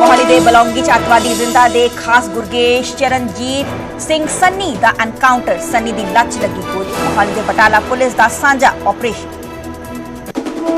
ਮੋਹਾਲੀ ਦੇ ਬਲੌਂਗੀ ਚ ਜ਼ਿੰਦਾ ਦੇ ਖਾਸ ਗੁਰਗੇਸ਼ ਚਰਨਜੀਤ ਸਿੰਘ ਸੰਨੀ ਦਾ ਐਨਕਾਊਂਟਰ ਸੰਨੀ ਦੀ ਲੱਚ ਲੱਗੀ ਗੋਲੀ। ਮੋਹਾਲੀ ਦੇ ਬਟਾਲਾ ਪੁਲਿਸ ਦਾ ਸਾਂਝਾ ਆਪਰੇਸ਼ਨ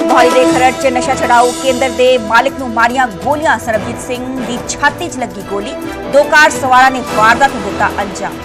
ਮੋਹਾਲੀ ਦੇ ਖਰੜ ਚ ਨਸ਼ਾ ਛਡਾਊ ਕੇਂਦਰ ਦੇ ਮਾਲਕ ਨੂੰ ਮਾਰੀਆਂ ਗੋਲੀਆਂ। ਸਰਬਜੀਤ ਸਿੰਘ ਦੀ ਛਾਤੀ 'ਚ ਲੱਗੀ ਗੋਲੀ। ਦੋ ਕਾਰ ਸਵਾਰਾਂ ਨੇ ਵਾਰਦਾਤ ਨੂੰ ਦਿੱਤਾ ਅੰਜਾਮ।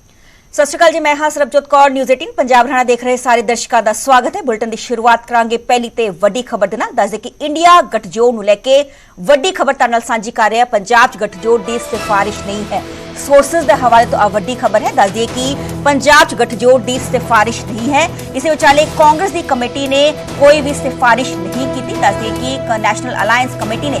ਸਤਿ ਸ਼੍ਰੀ ਅਕਾਲ ਜੀ, ਮੈਂ ਹਾਂ ਸਰਬਜੋਤ ਕੌਰ ਨਿਊਜ਼ 18 ਪੰਜਾਬ ਹਰਿਆਣਾ ਦੇਖ ਰਹੇ ਸਾਰੇ ਦਰਸ਼ਕਾਂ ਦਾ ਸਵਾਗਤ ਹੈ। ਬੁਲਟਨ ਦੀ ਸ਼ੁਰੂਆਤ ਕਰਾਂਗੇ ਪਹਿਲੀ ਤੇ ਵੱਡੀ ਖਬਰ ਦੇ ਨਾਲ। ਦੱਸਦੇ ਕਿ ਇੰਡੀਆ ਗੱਠਜੋੜ ਨੂੰ ਲੈ ਕੇ ਵੱਡੀ ਖਬਰ ਤਾਂ ਨਾਲ ਸਾਂਝੀ ਕਰ ਰਿਹਾ ਪੰਜਾਬ 'ਚ ਗੱਠਜੋੜ ਦੀ ਸਿਫਾਰਿਸ਼ ਨਹੀਂ ਹੈ। ਸੋਰਸਸ ਦੇ ਹਵਾਲੇ ਤੋਂ ਆ ਵੱਡੀ ਖਬਰ ਹੈ। ਦੱਸਦੀ ਕਿ ਪੰਜਾਬ 'ਚ ਗੱਠਜੋੜ ਦੀ ਸਿਫਾਰਿਸ਼ ਨਹੀਂ ਹੈ। ਇਸੇ ਵਿਚਾਲੇ ਕਾਂਗਰਸ ਦੀ ਕਮੇਟੀ ਨੇ ਕੋਈ ਵੀ ਸਿਫਾਰਿਸ਼ ਨਹੀਂ ਕੀਤੀ। ਦੱਸਦੀ ਕਿ ਨੈਸ਼ਨਲ ਅਲਾਈਅੰਸ ਕਮੇਟੀ ਨੇ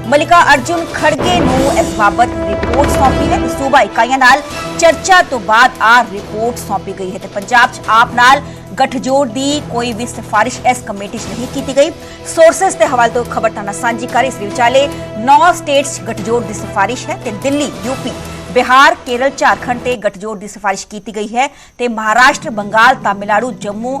ਮਲਿਕਾ ਅਰਜੁਨ ਖੜਗੇ ਨੂੰ ਇਸ ਬਾਬਤ ਰਿਪੋਰਟ ਸੌਂਪੀ ਹੈ। ਸੂਬਾ ਇਕਾਈਆਂ ਨਾਲ ਚਰਚਾ ਤੋਂ ਬਾਅਦ ਆ ਰਿਪੋਰਟ ਸੌਂਪੀ ਗਈ ਹੈ ਤੇ ਪੰਜਾਬ 'ਚ ਆਪ ਨਾਲ ਗੱਠਜੋੜ ਦੀ ਕੋਈ ਵੀ ਸਿਫਾਰਿਸ਼ ਇਸ ਕਮੇਟੀ 'ਚ ਨਹੀਂ ਕੀਤੀ ਗਈ। ਸੋਰਸਸ ਦੇ ਹਵਾਲੇ ਤੋਂ ਖਬਰ ਤਾਂ ਸਾਂਝੀ ਕਰ ਇਸ ਵਿਚਾਲੇ 9 ਸਟੇਟਸ ਗੱਠਜੋੜ ਦੀ ਸਿਫਾਰਿਸ਼ ਹੈ ਤੇ ਦਿੱਲੀ ਯੂਪੀ ਬਿਹਾਰ, ਕੇਰਲ, ਝਾਰਖੰਡ ਤੇ ਗਠਜੋੜ ਦੀ ਸਿਫਾਰਿਸ਼ ਕੀਤੀ ਗਈ ਹੈ ਤੇ ਮਹਾਰਾਸ਼ਟਰ, ਬੰਗਾਲ, ਤਾਮਿਲਨਾਡੂ, ਜੰਮੂ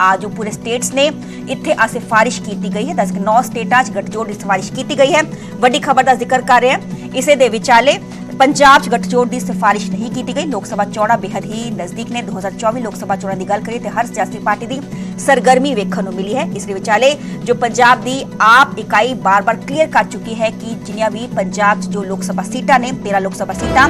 ਆ ਜੋ ਪੂਰੇ ਸਟੇਟਸ ਨੇ ਇੱਥੇ ਆ ਸਿਫਾਰਿਸ਼ ਕੀਤੀ ਗਈ ਹੈ। ਦੱਸ ਕਿ 9 ਸਟੇਟਾਂ 'ਚ ਗਠਜੋੜ ਦੀ ਸਿਫਾਰਿਸ਼ ਕੀਤੀ ਗਈ ਹੈ। ਵੱਡੀ ਖਬਰ ਦਾ ਜ਼ਿਕਰ ਕਰ ਰਹੇ ਹਾਂ। ਇਸੇ ਦੇ ਵਿਚਾਲੇ ਪੰਜਾਬ 'ਚ ਗੱਠਜੋੜ ਦੀ ਸਿਫਾਰਿਸ਼ ਨਹੀਂ ਕੀਤੀ ਗਈ। ਲੋਕ ਸਭਾ ਚੋਣਾਂ ਬੇहद ਹੀ ਨਜ਼ਦੀਕ ਨੇ। 2024 ਲੋਕ ਸਭਾ ਚੋਣਾਂ ਦੀ ਗੱਲ ਕਰੀਏ ਤੇ ਹਰ ਸਿਆਸੀ ਪਾਰਟੀ ਦੀ ਸਰਗਰਮੀ ਵੇਖਣ ਨੂੰ ਮਿਲੀ ਹੈ। ਇਸ ਦੇ ਵਿਚਾਲੇ ਜੋ ਪੰਜਾਬ ਦੀ ਆਪ ਇਕਾਈ ਬਾਰ-ਬਾਰ ਕਲੀਅਰ ਕਰ ਚੁੱਕੀ ਹੈ ਕਿ ਜਿੰਨੀਆਂ ਵੀ ਪੰਜਾਬ 'ਚ ਜੋ ਲੋਕ ਸਭਾ ਸੀਟਾਂ ਨੇ 13 ਲੋਕ ਸਭਾ ਸੀਟਾਂ,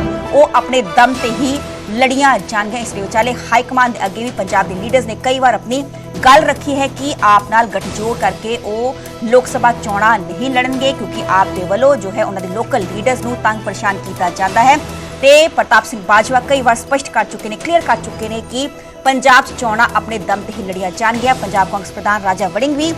ਉਹ ਆਪਣੇ ਦਮ ਤੇ ਹੀ ਲੜੀਆਂ ਜਾਣਗੀਆਂ। ਇਸ ਦੇ ਵਿਚਾਲੇ ਹਾਈ ਕਮਾਂਡ ਦੇ ਅੱਗੇ ਵੀ ਪੰਜਾਬ ਦੇ ਲੀਡਰਸ ਨੇ ਕਈ ਵਾਰ ਆਪਣੀ ਗੱਲ ਰੱਖੀ ਹੈ ਕਿ ਆਪ ਨਾਲ ਗੱਠਜੋੜ ਕਰਕੇ ਉਹ ਲੋਕ ਸਭਾ ਚੋਣਾਂ ਨਹੀਂ ਲੜਨਗੇ, ਕਿਉਂਕਿ ਆਪ ਦੇ ਵੱਲੋਂ ਜੋ ਹੈ ਉਹਨਾਂ ਦੇ ਲੋਕਲ ਲੀਡਰਸ ਨੂੰ ਤੰਗ ਪਰੇਸ਼ਾਨ ਕੀਤਾ ਜਾਂਦਾ ਹੈ। ਤੇ ਪ੍ਰਤਾਪ ਸਿੰਘ ਬਾਜਵਾ ਕਈ ਵਾਰ ਸਪਸ਼ਟ ਕਰ ਚੁੱਕੇ ਨੇ ਕਲੀਅਰ ਕਰ ਚੁੱਕੇ ਨੇ ਕਿ ਪੰਜਾਬ 'ਚ ਚੋਣਾਂ ਆਪਣੇ ਦਮ ਤੇ ਹੀ ਲੜੀਆਂ ਜਾਣਗੀਆਂ। ਪੰਜਾਬ ਕਾਂਗਰਸ ਪ੍ਰਧਾਨ ਰਾਜਾ ਵੜਿੰਗ ਵੀ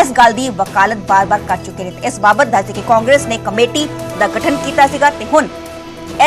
ਇਸ ਗੱਲ ਦੀ ਵਕਾਲਤ ਬਾਰ-ਬਾਰ ਕਰ ਚੁੱਕੇ ਨੇ। ਇਸ ਬਾਬਤ ਦੱਸਦੇ ਕਿ ਕਾਂਗਰਸ ਨੇ ਕਮੇਟੀ ਦਾ ਗਠਨ ਕੀਤਾ ਸੀਗਾ ਤੇ ਹੁਣ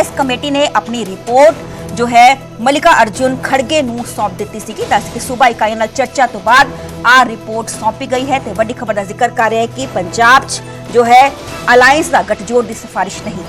ਇਸ ਕਮੇਟੀ ਨੇ ਆਪਣੀ ਰਿਪੋਰਟ ਜੋ ਹੈ ਮਲਿਕਾ ਅਰਜੁਨ ਖੜਗੇ ਨੂੰ ਸੌਂਪ ਦਿੱਤੀ ਸੀਗੀ ਦੱਸ ਕਿ ਸੂਬਾ ਇਕਾਈਆਂ ਨਾਲ ਚਰਚਾ ਤੋਂ ਬਾਅਦ ਆ ਰਿਪੋਰਟ ਸੌਂਪੀ ਗਈ ਹੈ ਤੇ ਵੱਡੀ ਖਬਰ ਦਾ ਜ਼ਿਕਰ ਕਰ ਰਿਹਾ ਹੈ ਕਿ ਪੰਜਾਬ 'ਚ ਜੋ ਹੈ ਅਲਾਈਅੰਸ ਦਾ गठजोड़ ਦੀ ਸਿਫਾਰਿਸ਼ ਨਹੀਂ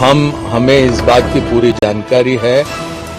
हम हमें इस बात की पूरी जानकारी है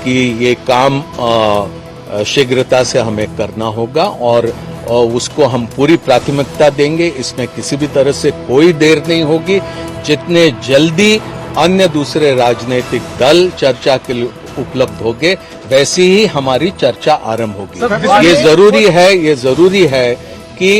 कि ये काम अ, शीघ्रता से हमें करना होगा और अ, उसको हम पूरी प्राथमिकता देंगे। इसमें किसी भी तरह से कोई देर नहीं होगी। जितने जल्दी अन्य दूसरे राजनीतिक दल चर्चा के लिए उपलब्ध होंगे वैसी ही हमारी चर्चा आरंभ होगी। ये ज़रूरी है ये ज़रूरी है कि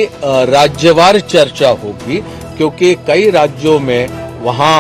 राज्यवार चर्चा होगी क्योंकि कई राज्यों में वहाँ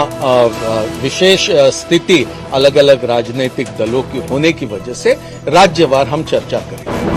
विशेष स्थिति अलग अलग राजनीतिक दलों की होने की वजह से राज्यवार हम चर्चा करेंगे।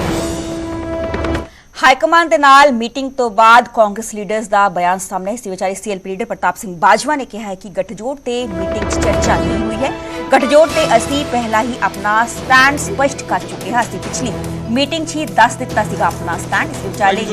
ਹਾਈਕਮਾਂਡ ਦੇ ਨਾਲ ਮੀਟਿੰਗ ਤੋਂ ਬਾਅਦ ਕਾਂਗਰਸ ਲੀਡਰਸ ਦਾ ਬਿਆਨ ਸਾਹਮਣੇ ਇਸ ਵਿਚਾਰੇ ਸੀਐਲਪੀ ਲੀਡਰ ਪ੍ਰਤਾਪ ਸਿੰਘ ਬਾਜਵਾ ਨੇ ਕਿਹਾ ਹੈ ਕਿ ਗੱਠਜੋੜ ਤੇ ਮੀਟਿੰਗ 'ਚ ਚਰਚਾ ਨਹੀਂ ਹੋਈ ਹੈ। ਗਠਜੋੜ ਤੇ ਅਸੀਂ ਪਹਿਲਾਂ ਹੀ ਆਪਣਾ ਸਟੈਂਡ ਸਪਸ਼ਟ ਕਰ ਚੁੱਕੇ ਹਾਂ ਅਸੀਂ ਪਿਛਲੀ ਮੀਟਿੰਗ 'ਚ ਹੀ ਦੱਸ ਦਿੱਤਾ ਸੀਗਾ ਆਪਣਾ ਸਟੈਂਡ ਇਸ ਵਿਚਾਲੇ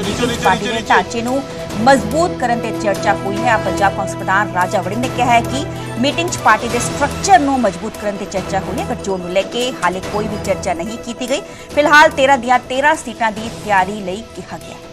ਪਾਰਟੀ ਦੇ ਢਾਂਚੇ ਨੂੰ ਮਜ਼ਬੂਤ ਕਰਨ ਤੇ ਚਰਚਾ ਹੋਈ ਹੈ ਪੰਜਾਬ ਕਾਂਗਰਸ ਪ੍ਰਧਾਨ ਰਾਜਾ ਵੜਿੰਗ ਨੇ ਕਿਹਾ ਹੈ ਕਿ ਮੀਟਿੰਗ 'ਚ ਪਾਰਟੀ ਦੇ ਸਟਰਕਚਰ ਨੂੰ ਮਜ਼ਬੂਤ ਕਰਨ ਤੇ ਚਰਚਾ ਹੋਈ ਹੈ ਗਠਜੋੜ ਨੂੰ ਲੈ ਕੇ ਹਾਲੇ ਕੋਈ ਵੀ ਚਰਚਾ ਨਹੀਂ ਕੀਤੀ ਗਈ ਫਿਲਹਾਲ 13 ਦੀਆਂ 13 ਸੀਟਾਂ ਦੀ ਤਿਆਰੀ ਲਈ ਕਿਹਾ ਗਿਆ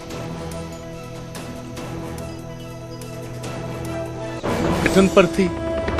ਮਿਸ਼ਨ ਪਰ ਸੀ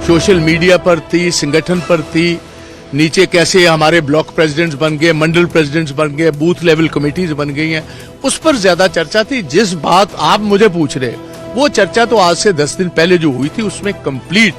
सोशल मीडिया पर थी, संगठन पर थी, नीचे कैसे हमारे ब्लॉक प्रेसिडेंट्स बन गए, मंडल प्रेसिडेंट्स बन गए, बूथ लेवल कमेटीज बन गई हैं, उस पर ज़्यादा चर्चा थी। जिस बात आप मुझे पूछ रहे, वो चर्चा तो आज से दस दिन पहले जो हुई थी, उसमें कंप्लीट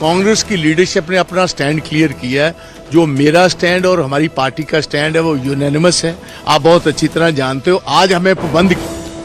कांग्रेस की लीडरशिप ने अपना स्टैंड क्लियर किया है। जो मेरा स्टैंड और हमारी पार्टी का स्टैंड है, वो यूनानिमस है। आप बहुत अच्छी तरह जानते हो, आज हमें पाबंद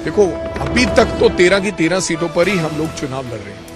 देखो, अभी तक तो तेरह की तेरह सीटों पर ही हम लोग चुनाव लड़ रहे हैं।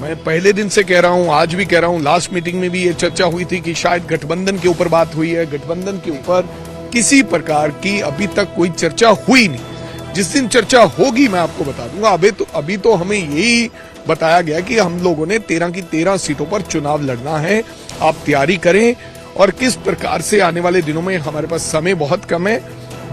मैं पहले दिन से कह रहा हूँ, आज भी कह रहा हूँ लास्ट मीटिंग में भी ये चर्चा हुई थी कि शायद गठबंधन के ऊपर बात हुई है। गठबंधन के ऊपर किसी प्रकार की अभी तक कोई चर्चा हुई नहीं। जिस दिन चर्चा होगी, मैं आपको बता दूँगा। अभी तो अभी तो हमें यही बताया गया कि हम लोगों ने तेरह की तेरह सीटों पर चुनाव लड़ना है। आप तैयारी करें और किस प्रकार से आने वाले दिनों में हमारे पास समय बहुत कम है।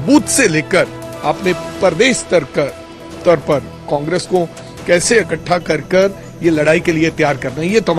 बूथ से लेकर अपने प्रदेश स्तर पर कांग्रेस को कैसे इकट्ठा कर कर ये लड़ाई के लिए तैयार करना है ये तो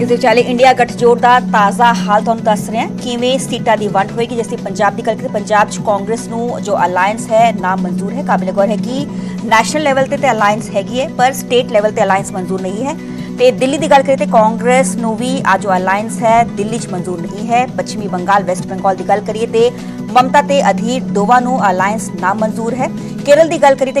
ਇਸ ਦੇ ਵਿਚਾਲੇ ਇੰਡੀਆ ਗੱਠਜੋੜ ਦਾ ਤਾਜ਼ਾ ਹਾਲ ਤੁਹਾਨੂੰ ਦੱਸ ਰਹੇ ਹਾਂ ਕਿਵੇਂ ਸੀਟਾਂ ਦੀ ਵੰਡ ਹੋਏਗੀ ਜਿਵੇਂ ਪੰਜਾਬ ਦੀ ਗੱਲ ਕਰੀਏ ਪੰਜਾਬ 'ਚ ਕਾਂਗਰਸ ਨੂੰ ਜੋ ਅਲਾਈਅੰਸ ਹੈ ਨਾ ਮਨਜ਼ੂਰ ਹੈ ਕਾਬਿਲ ਗੌਰ ਹੈ ਕਿ ਨੈਸ਼ਨਲ ਲੈਵਲ ਤੇ ਤੇ ਅਲਾਈਅੰਸ ਹੈਗੀ ਹੈ ਪਰ ਸਟੇਟ ਲੈਵਲ ਤੇ ਅਲਾਈਅੰਸ ਮਨਜ਼ੂਰ ਨਹੀਂ ਹੈ ਤੇ ਦਿੱਲੀ ਦੀ ਗੱਲ ਕਰੀਏ ਤੇ ਕਾਂਗਰਸ ਨੂੰ ਵੀ ਆ ਜੋ ਅਲਾਈਅੰਸ ਹੈ ਦਿੱਲੀ 'ਚ ਮਨਜ਼ੂਰ ਨਹੀਂ ਹੈ ਪੱਛਮੀ ਬੰਗਾਲ ਵੈਸਟ ਬੰਗਾਲ ਦੀ ਗੱਲ ਕਰੀਏ ਤੇ ਮਮਤਾ ਤੇ ਅਧੀਰ ਦੋਵਾਂ ਨੂੰ ਅਲਾਈਅੰਸ ਨਾ ਮਨਜ਼ੂਰ ਹੈ ਕੇਰਲ ਦੀ ਗੱਲ ਕਰੀਏ ਤੇ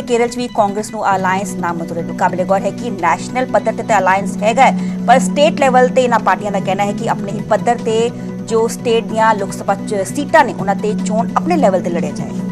ਕੇਰਲ 'ਚ ਵੀ ਕਾਂਗਰਸ ਨੂੰ ਅਲਾਈਅੰਸ ਨਾ ਮਨਜ਼ੂਰ ਮੁਕਾਬਲੇ ਗੌਰ ਹੈ ਕਿ ਨੈਸ਼ਨਲ ਪੱਧਰ ਤੇ ਤਾਂ ਅਲਾਈਅੰਸ ਹੈਗਾ ਹੈ, ਪਰ ਸਟੇਟ ਲੈਵਲ ਤੇ ਇਹਨਾਂ ਪਾਰਟੀਆਂ ਦਾ ਕਹਿਣਾ ਹੈ ਕਿ ਆਪਣੇ ਹੀ ਪੱਧਰ ਤੇ ਜੋ ਸਟੇਟ ਦੀਆਂ ਲੋਕ ਸਭਾ 'ਚ ਸੀਟਾਂ ਨੇ ਉਹਨਾਂ ਤੇ ਚੋਣ ਆਪਣੇ ਲੈਵਲ ਤੇ ਲੜਿਆ ਜਾਏਗਾ।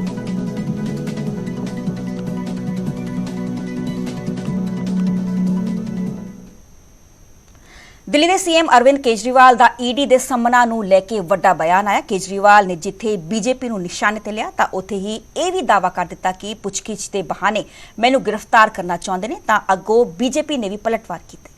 ਦਿੱਲੀ ਦੇ ਸੀਐਮ ਅਰਵਿੰਦ ਕੇਜਰੀਵਾਲ ਦਾ ਈਡੀ ਦੇ ਸੰਮਨਾ ਨੂੰ ਲੈ ਕੇ ਵੱਡਾ ਬਿਆਨ ਆਇਆ। ਕੇਜਰੀਵਾਲ ਨੇ ਜਿੱਥੇ ਬੀਜੇਪੀ ਨੂੰ ਨਿਸ਼ਾਨੇ ਤੇ ਲਿਆ, ਤਾਂ ਉੱਥੇ ਹੀ ਇਹ ਵੀ ਦਾਵਾ ਕਰ ਦਿੱਤਾ ਕਿ ਪੁੱਛਗਿੱਛ ਦੇ ਬਹਾਨੇ ਮੈਨੂੰ ਗ੍ਰਿਫਤਾਰ ਕਰਨਾ ਚਾਹੁੰਦੇ ਨੇ, ਤਾਂ ਅੱਗੋਂ ਬੀਜੇਪੀ ਨੇ ਵੀ ਪਲਟਵਾਰ ਕੀਤਾ।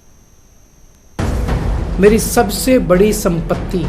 ਮੇਰੀ ਸਭ ਤੋਂ ਬੜੀ ਸੰਪਤੀ,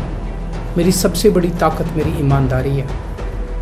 ਮੇਰੀ ਸਭ ਤੋਂ ਬੜੀ ਤਾਕਤ, ਮੇਰੀ ਇਮਾਨਦਾਰੀ ਹੈ।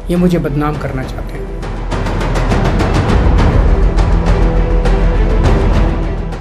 ਇਹ ਮੈਨੂੰ ਬਦਨਾਮ ਕਰਨਾ ਚਾਹਤੇ हैं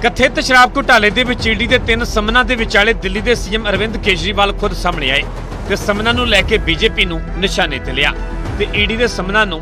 ਕਥਿਤ ਸ਼ਰਾਬ ਘੁਟਾਲੇ ਦੇ ਵਿੱਚ ਈਡੀ ਦੇ ਤਿੰਨ ਸਮਨਾਂ ਦੇ ਵਿਚਾਲੇ ਦਿੱਲੀ ਦੇ ਸੀਐਮ ਅਰਵਿੰਦ ਕੇਜਰੀਵਾਲ ਖੁਦ ਸਾਹਮਣੇ ਆਏ ਤੇ ਸਮਨਾਂ ਨੂੰ ਲੈ ਕੇ ਬੀਜੇਪੀ ਨੂੰ ਨਿਸ਼ਾਨੇ ਤੇ ਲਿਆ ਤੇ ਈਡੀ ਦੇ ਸਮਨਾਂ ਨੂੰ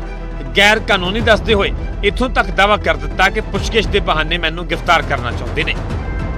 ਗੈਰ ਕਾਨੂੰਨੀ ਦੱਸਦੇ ਹੋਏ ਇਥੋਂ ਤੱਕ ਦਾਅਵਾ ਕਰ ਦਿੱਤਾ ਕਿ ਪੁੱਛਗਿੱਛ ਦੇ ਬਹਾਨੇ ਮੈਨੂੰ ਗ੍ਰਿਫਤਾਰ ਕਰਨਾ ਚਾਹੁੰਦੇ ਨੇ।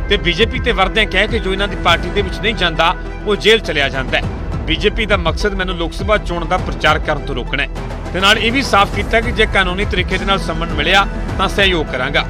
ਤੇ ਬੀਜੇਪੀ ਤੇ ਵਰਦਿਆਂ ਕਹਿ ਕਿ ਜੋ ਇਹਨਾਂ ਦੀ ਪਾਰਟੀ ਦੇ ਵਿੱਚ ਨਹੀਂ ਜਾਂਦਾ, ਉਹ ਜੇਲ੍ਹ ਚਲਿਆ ਜਾਂਦਾ ਹੈ। ਬੀਜੇਪੀ ਦਾ ਮਕਸਦ ਮੈਨੂੰ ਲੋਕ ਸਭਾ ਚੋਣ ਦਾ ਪ੍ਰਚਾਰ ਕਰਨ ਤੋਂ ਰੋਕਣਾ ਹੈ। ਤੇ ਨਾਲ ਇਹ ਵੀ ਸਾਫ਼ ਕੀਤਾ ਕਿ ਜੇ ਕਾਨੂੰਨੀ ਤਰੀਕੇ ਦੇ ਨਾਲ ਸੰਮਨ ਮਿਲਿਆ, ਤਾਂ ਸਹਿਯੋਗ ਕਰਾਂਗਾ।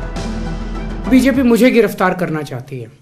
बीजेपी मुझे गिरफ़्तार करना चाहती है।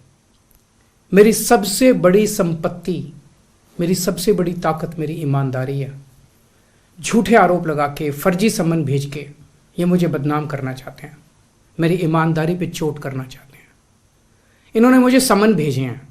मेरी सबसे बड़ी संपत्ति, मेरी सबसे बड़ी ताकत, मेरी ईमानदारी है। झूठे आरोप लगा के, फर्जी समन भेज के ये मुझे बदनाम करना चाहते हैं। मेरी ईमानदारी पे चोट करना चाहते हैं। इन्होंने मुझे समन भेजे हैं।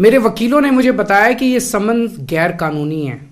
मेरे वकीलों ने मुझे बताया कि ये समन गैर कानूनी है।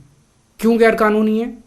क्यों गैर कानूनी है?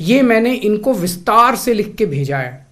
ये मैंने इनको विस्तार से लिख के भेजा है।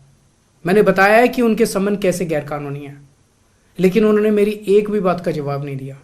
मैंने बताया है कि उनके समन कैसे गैरकानूनी है। लेकिन उन्होंने मेरी एक भी बात का जवाब नहीं दिया।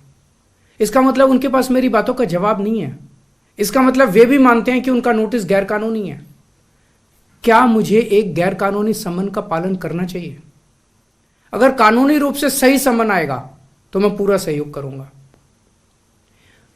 इसका मतलब उनके पास मेरी बातों का जवाब नहीं है। इसका मतलब वे भी मानते हैं कि उनका नोटिस गैरकानूनी है। क्या मुझे एक गैरकानूनी समन का पालन करना चाहिए? अगर कानूनी रूप से सही समन आएगा तो मैं पूरा सहयोग करूँगा।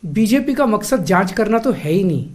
बीजेपी का मकसद जाँच करना तो है ही नहीं।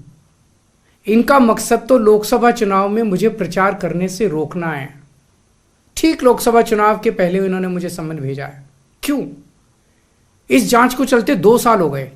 इनका मकसद तो लोकसभा चुनाव में मुझे प्रचार करने से रोकना है। ठीक लोकसभा चुनाव के पहले इन्होंने मुझे सम्मन भेजा है क्यों इस जांच को चलते दो साल हो गए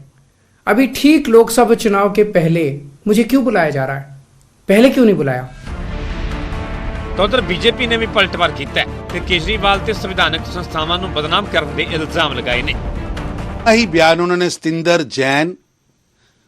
अभी ठीक लोकसभा चुनाव के पहले मुझे क्यों बुलाया जा रहा है पहले क्यों नहीं बुलाया ਤਾਂ ਉਧਰ ਬੀਜੇਪੀ ਨੇ ਵੀ ਪਲਟਵਾਰ ਕੀਤਾ ਹੈ ਤੇ ਕੇਜਰੀਵਾਲ ਤੇ ਸੰਵਿਧਾਨਕ ਸੰਸਥਾਵਾਂ ਨੂੰ ਬਦਨਾਮ ਕਰਨ ਦੇ ਇਲਜ਼ਾਮ ਲਗਾਏ ਨੇ ही बयान उन्होंने स्तिंदर जैन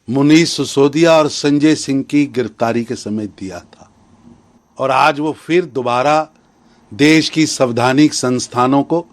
मुनीष सिसोदिया और संजय सिंह की गिरफ्तारी के समय दिया था और आज वो फिर दोबारा देश की संवैधानिक संस्थानों को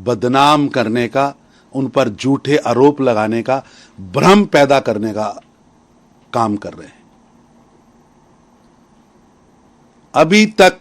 बदनाम करने का, उन पर झूठे आरोप लगाने का, भ्रम पैदा करने का काम कर रहे हैं। अभी तक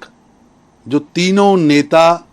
जो तीनों नेता,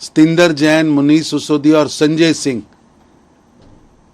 स्तिंदर जैन मुनीष सिसोदिया और संजय सिंह,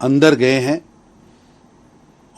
अंदर गए हैं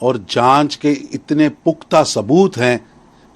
और जाँच के इतने पुख्ता सबूत हैं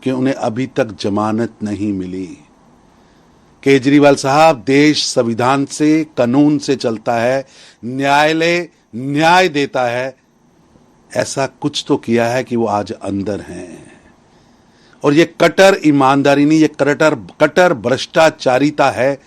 कि उन्हें अभी तक जमानत नहीं मिली। केजरीवाल साहब, देश संविधान से, कानून से चलता है, न्यायालय न्याय देता है। ऐसा कुछ तो किया है कि वो आज अंदर हैं। और ये कटर ईमानदारी नहीं, ये कटर कटर भ्रष्टाचारिता है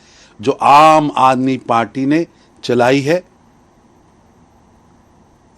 जो आम आदमी पार्टी ने चलाई है,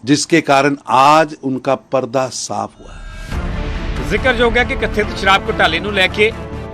जिसके कारण आज उनका पर्दा साफ़ हुआ है। ज़िक्र जो गया कि कथित शराब घोटाले लेके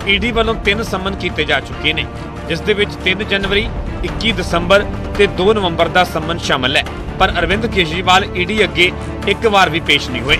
ਈਡੀ ਵੱਲੋਂ ਤਿੰਨ ਸੰਮਨ ਕੀਤੇ ਜਾ ਚੁੱਕੇ ਨੇ, ਜਿਸ ਦੇ ਵਿੱਚ 3 ਜਨਵਰੀ 21 ਦਸੰਬਰ ਤੇ 2 ਨਵੰਬਰ ਦਾ ਸੰਮਨ ਸ਼ਾਮਲ ਹੈ। ਪਰ ਅਰਵਿੰਦ ਕੇਜਰੀਵਾਲ ਈਡੀ ਅੱਗੇ ਇੱਕ ਵਾਰ ਵੀ ਪੇਸ਼ ਨਹੀਂ ਹੋਏ।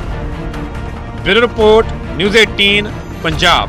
Bureau report, news 18 Punjab.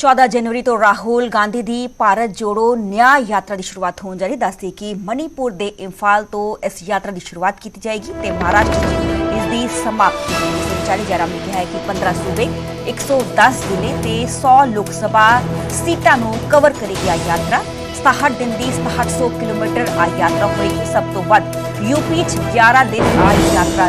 14 ਜਨਵਰੀ ਤੋਂ ਰਾਹੁਲ ਗਾਂਧੀ ਦੀ ਭਾਰਤ ਜੋੜੋ ਨਿਆਂ ਯਾਤਰਾ ਦੀ ਸ਼ੁਰੂਆਤ ਹੋਣ ਜਾ ਰਹੀ ਦੱਸਦੀ ਕਿ ਮਣੀਪੁਰ ਦੇ ਇੰਫਾਲ ਤੋਂ ਇਸ ਯਾਤਰਾ ਦੀ ਸ਼ੁਰੂਆਤ ਕੀਤੀ ਜਾਏਗੀ ਤੇ ਮਹਾਰਾਸ਼ਟਰ 'ਚ ਇਸ ਦੀ ਸਮਾਪਤੀ ਹੋਵੇਗੀ ਸੰਚਾਰੀ ਨੇ ਕਿਹਾ ਹੈ ਕਿ 15 ਸੂਬੇ 110 ਜ਼ਿਲ੍ਹੇ ਤੇ 100 ਲੋਕ ਸਭਾ ਸੀਟਾਂ ਨੂੰ ਕਵਰ ਕਰੇਗੀ ਆ ਯਾਤਰਾ 67 ਦਿਨ ਦੀ 6700 ਕਿਲੋਮੀਟਰ ਆ ਯਾਤਰਾ ਹੋਏਗੀ ਸਭ ਤੋਂ ਵੱਧ ਯੂਪੀ 'ਚ 11 ਦਿਨ ਆ ਯਾਤਰਾ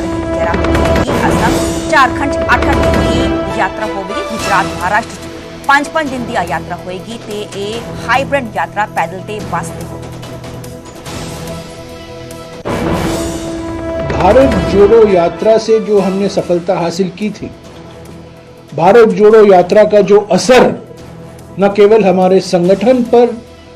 ਰਹੇਗੀ ਜੈਰਾਮ ਨੇ ਕਿਹਾ ਕਿ ਅਸਮ ਝਾਰਖੰਡ 8 ਦਿਨ ਦੀ ਯਾਤਰਾ ਹੋਵੇਗੀ ਗੁਜਰਾਤ ਮਹਾਰਾਸ਼ਟਰ पाँच पाँच दिन की यात्रा होगी तो તે हाईब्रिड यात्रा पैदल ते बस से होगी। भारत जोड़ो यात्रा से जो हमने सफलता हासिल की थी, भारत जोड़ो यात्रा का जो असर, न केवल हमारे संगठन पर,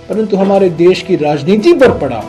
परंतु हमारे देश की राजनीति पर पड़ा,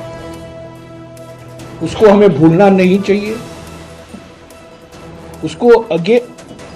उसको हमें भूलना नहीं चाहिए, उसको आगे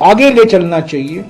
आगे ले चलना चाहिए।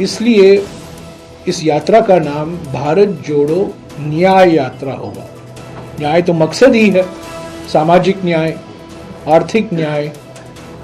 इसलिए इस यात्रा का नाम भारत जोड़ो न्याय यात्रा होगा। न्याय तो मकसद ही है, सामाजिक न्याय, आर्थिक न्याय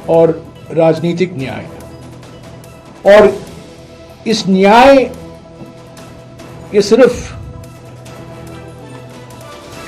और राजनीतिक न्याय। और इस न्याय ये सिर्फ़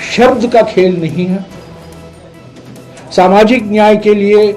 शब्द का खेल नहीं है। सामाजिक न्याय के लिए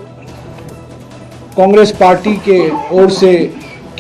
कांग्रेस पार्टी के ओर से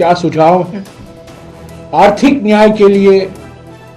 क्या सुझाव हैं? आर्थिक न्याय के लिए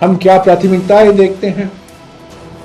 हम क्या प्राथमिकताएँ देखते हैं?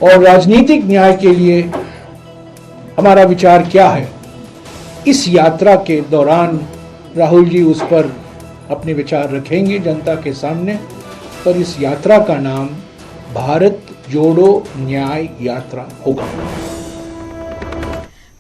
और राजनीतिक न्याय के लिए हमारा विचार क्या है? इस यात्रा के दौरान राहुल जी उस पर अपने विचार रखेंगे जनता के सामने, पर इस यात्रा का नाम भारत जोड़ो न्याय यात्रा होगा।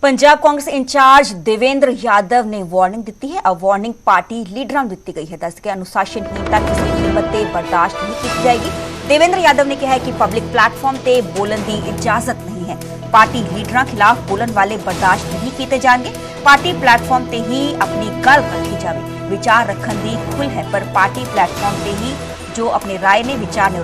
ਪੰਜਾਬ ਕਾਂਗਰਸ ਇੰਚਾਰਜ ਦੇਵੇਂਦਰ ਯਾਦਵ ਨੇ ਵਾਰਨਿੰਗ ਦਿੱਤੀ ਹੈ ਆ ਵਾਰਨਿੰਗ ਪਾਰਟੀ ਲੀਡਰਾਂ ਨੂੰ ਦਿੱਤੀ ਗਈ ਹੈ ਦੱਸ ਕੇ ਅਨੁਸ਼ਾਸਨਹੀਨਤਾ ਕਿਸੇ ਕੀਮਤ ਤੇ ਬਰਦਾਸ਼ਤ ਨਹੀਂ ਕੀਤੀ ਜਾਏਗੀ ਦੇਵੇਂਦਰ ਯਾਦਵ ਨੇ ਕਿਹਾ ਹੈ ਕਿ ਪਬਲਿਕ ਪਲੇਟਫਾਰਮ ਤੇ ਬੋਲਣ ਦੀ ਇਜਾਜ਼ਤ ਨਹੀਂ ਹੈ ਪਾਰਟੀ ਲੀਡਰਾਂ ਖਿਲਾਫ ਬੋਲਣ ਵਾਲੇ ਬਰਦਾਸ਼ਤ ਨਹੀਂ ਕੀਤੇ ਜਾਣਗੇ ਪਾਰਟੀ ਪਲੇਟਫਾਰਮ ਤੇ ਹੀ ਆਪਣੀ ਗੱਲ ਰੱਖੀ ਜਾਵੇ ਵਿਚਾਰ ਰੱਖਣ ਦੀ ਖੁੱਲ੍ਹ ਹੈ ਪਰ ਪਾਰਟੀ ਪਲੇਟਫਾਰਮ ਤੇ ਹੀ ਜੋ ਆਪਣੇ ਰਾਏ ਨੇ ਵਿਚਾਰ ਨੇ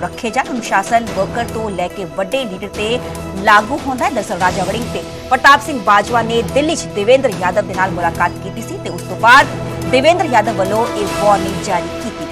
ਰੱਖੇ ਜਾਣ, ਅਨੁਸ਼ਾਸਨ ਵਰਕਰ ਤੋਂ ਲੈ ਕੇ ਵੱਡੇ ਲੀਡਰ ਤੇ ਲਾਗੂ ਹੁੰਦਾ ਹੈ। ਦਰਅਸਲ ਰਾਜਾ ਵੜਿੰਗ ਤੇ ਪ੍ਰਤਾਪ ਸਿੰਘ ਬਾਜਵਾ ਨੇ ਦਿੱਲੀ 'ਚ ਦੇਵੇਂਦਰ ਯਾਦਵ ਦੇ ਨਾਲ ਮੁਲਾਕਾਤ ਕੀਤੀ ਸੀ ਤੇ ਉਸ ਤੋਂ ਬਾਅਦ ਦੇਵੇਂਦਰ ਯਾਦਵ ਵੱਲੋਂ ਇਹ ਵਾਰਨਿੰਗ ਜਾਰੀ ਕੀਤੀ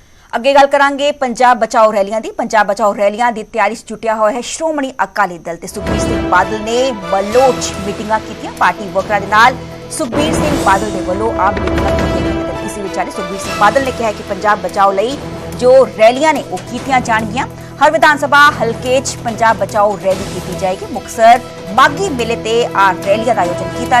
ਅੱਗੇ ਗੱਲ ਕਰਾਂਗੇ ਪੰਜਾਬ ਬਚਾਓ ਰੈਲੀਆਂ ਦੀ। ਪੰਜਾਬ ਬਚਾਓ ਰੈਲੀਆਂ ਦੀ ਤਿਆਰੀ 'ਚ ਜੁਟਿਆ ਹੋਇਆ ਹੈ। ਸ਼੍ਰੋਮਣੀ ਅਕਾਲੀ ਦਲ ਤੇ ਸੁਖਬੀਰ ਸਿੰਘ ਬਾਦਲ ਨੇ ਬਲੋਚ ਮੀਟਿੰਗਾਂ ਕੀਤੀਆਂ। ਪਾਰਟੀ ਵਰਕਰਾਂ ਦੇ ਨਾਲ ਸੁਖਬੀਰ ਸਿੰਘ ਬਾਦਲ ਦੇ ਵੱਲੋਂ ਆਪ ਮੀਟਿੰਗਾਂ ਕੀਤੀਆਂ ਗਈਆਂ ਤੇ ਇਸੇ ਸੁਖਬੀਰ ਸਿੰਘ ਬਾਦਲ ਨੇ ਕਿਹਾ ਕਿ ਪੰਜਾਬ ਬਚਾਓ ਲਈ ਜੋ ਰੈਲੀਆਂ ਨੇ ਉਹ ਕੀਤੀਆਂ ਜਾਣਗੀਆਂ। ਹਰ ਵਿਧਾਨ ਸਭਾ ਹਲਕੇ 'ਚ ਪੰਜਾਬ ਬਚਾਓ ਰੈਲੀ ਕੀਤੀ ਜਾਏਗੀ। ਮੁਕਸਰ ਮਾਗੀ ਮੇਲੇ ਤੇ ਆ ਰੈਲੀਆਂ ਦਾ ਆਯੋਜਨ ਕੀਤਾ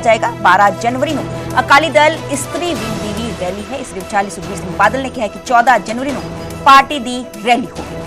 ਜਾਏਗਾ। 12 ਜਨਵਰੀ ਨੂੰ ਅਕਾਲੀ ਦਲ ਇਸਤਰੀ ਵਿੰਗ ਦੀ ਵੀ ਰੈਲੀ ਹੈ। ਇਸ ਦੇ ਵਿਚਾਲੇ ਸੁਖਬੀਰ ਸਿੰਘ ਬਾਦਲ ਨੇ ਕਿਹਾ ਕਿ 14 ਜਨਵਰੀ ਨੂੰ ਪਾਰਟੀ ਦੀ ਰੈਲੀ ਹੋਵੇਗੀ।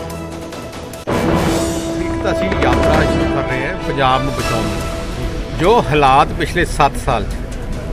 ਅਸੀਂ ਯਾਤਰਾ ਸ਼ੁਰੂ ਕਰ ਰਹੇ ਹਾਂ ਪੰਜਾਬ ਨੂੰ ਬਚਾਉਣ ਦੀ ਜੋ ਹਾਲਾਤ ਪਿਛਲੇ 7 ਸਾਲ 'ਚ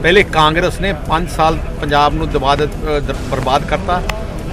ਪਹਿਲੇ ਕਾਂਗਰਸ ਨੇ 5 ਸਾਲ ਪੰਜਾਬ ਨੂੰ ਦਬਾ ਦਿੱਤ- ਬਰਬਾਦ ਕਰਤਾ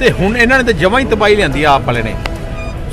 ਤੇ ਹੁਣ ਇਹਨਾਂ ਨੇ ਤਾਂ ਜਮਾਂ ਹੀ ਤਬਾਹੀ ਲਿਆਂਦੀ ਆਪ ਵਾਲੇ ਨੇ।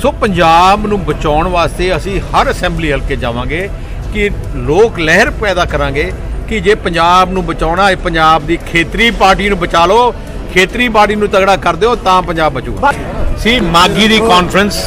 ਸੋ ਪੰਜਾਬ ਨੂੰ ਬਚਾਉਣ ਵਾਸਤੇ ਅਸੀਂ ਹਰ ਅਸੈਂਬਲੀ ਹਲਕੇ ਜਾਵਾਂਗੇ ਕਿ ਲੋਕ ਲਹਿਰ ਪੈਦਾ ਕਰਾਂਗੇ ਕਿ ਜੇ ਪੰਜਾਬ ਨੂੰ ਬਚਾਉਣਾ ਹੈ, ਪੰਜਾਬ ਦੀ ਖੇਤਰੀ ਪਾਰਟੀ ਨੂੰ ਬਚਾ ਲਓ, ਖੇਤਰੀ ਪਾਰਟੀ ਨੂੰ ਤਗੜਾ ਕਰ ਦਿਓ, ਤਾਂ ਪੰਜਾਬ ਬਚੂਗਾ। ਸੀ ਮਾਗੀ ਦੀ ਕਾਨਫਰੰਸ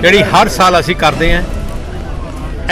ਜਿਹੜੀ ਹਰ ਸਾਲ ਅਸੀਂ ਕਰਦੇ ਹਾਂ।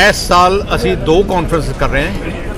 ਇਸ ਸਾਲ ਅਸੀਂ ਦੋ ਕਾਨਫਰੰਸ ਕਰ ਰਹੇ ਹਾਂ।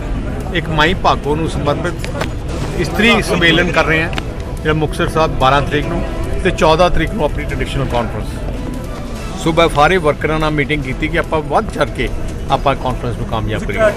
ਇੱਕ ਮਾਈ ਭਾਗੋ ਨੂੰ ਸਮਰਪਿਤ ਇਸਤਰੀ ਸੰਮੇਲਨ ਕਰ ਰਹੇ ਹਾਂ ਜਿਹੜਾ ਮੁਕਤਸਰ ਸਾਹਿਬ 12 ਤਰੀਕ ਨੂੰ ਤੇ 14 ਤਰੀਕ ਨੂੰ ਆਪਣੀ ਟ੍ਰੈਡੀਸ਼ਨਲ ਕਾਨਫਰੰਸ ਸੂਬਾ ਸਾਰੇ ਵਰਕਰਾਂ ਨਾਲ ਮੀਟਿੰਗ ਕੀਤੀ ਕਿ ਆਪਾਂ ਵੱਧ ਚੜ ਕੇ ਆਪਾਂ ਕਾਨਫਰੰਸ ਨੂੰ ਕਾਮਯਾਬ ਕਰੀਏ।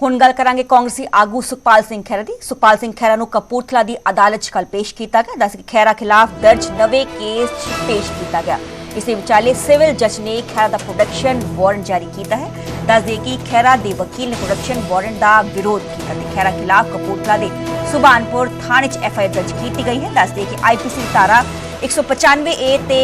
ਹੁਣ ਗੱਲ ਕਰਾਂਗੇ ਕਾਂਗਰਸੀ ਆਗੂ ਸੁਖਪਾਲ ਸਿੰਘ ਖਹਿਰਾ ਦੀ। ਸੁਖਪਾਲ ਸਿੰਘ ਖਹਿਰਾ ਨੂੰ ਕਪੂਰਥਲਾ ਦੀ ਅਦਾਲਤ 'ਚ ਕੱਲ ਪੇਸ਼ ਕੀਤਾ ਗਿਆ। ਦੱਸ ਕਿ ਖਹਿਰਾ ਖਿਲਾਫ ਦਰਜ ਨਵੇਂ ਕੇਸ 'ਚ ਪੇਸ਼ ਕੀਤਾ ਗਿਆ। ਇਸੇ ਵਿਚਾਲੇ ਸਿਵਲ ਜੱਜ ਨੇ ਖਹਿਰਾ ਦਾ ਪ੍ਰੋਡਕਸ਼ਨ ਵਾਰੰਟ ਜਾਰੀ ਕੀਤਾ ਹੈ। ਦੱਸ ਦੇ ਕਿ ਖਹਿਰਾ ਦੇ ਵਕੀਲ ਨੇ ਪ੍ਰੋਡਕਸ਼ਨ ਵਾਰੰਟ ਦਾ ਵਿਰੋਧ ਕੀਤਾ ਤੇ ਖਹਿਰਾ ਖਿਲਾਫ ਕਪੂਰਥਲਾ ਦੇ ਸੁਭਾਨਪੁਰ ਥਾਣੇ 'ਚ ਐਫਆਈਆਰ ਦਰਜ ਕੀਤੀ ਗਈ ਹੈ। ਦੱਸ ਦੇ ਕਿ ਆਈਪੀਸੀ ਧਾਰਾ 195 ਏ ਤੇ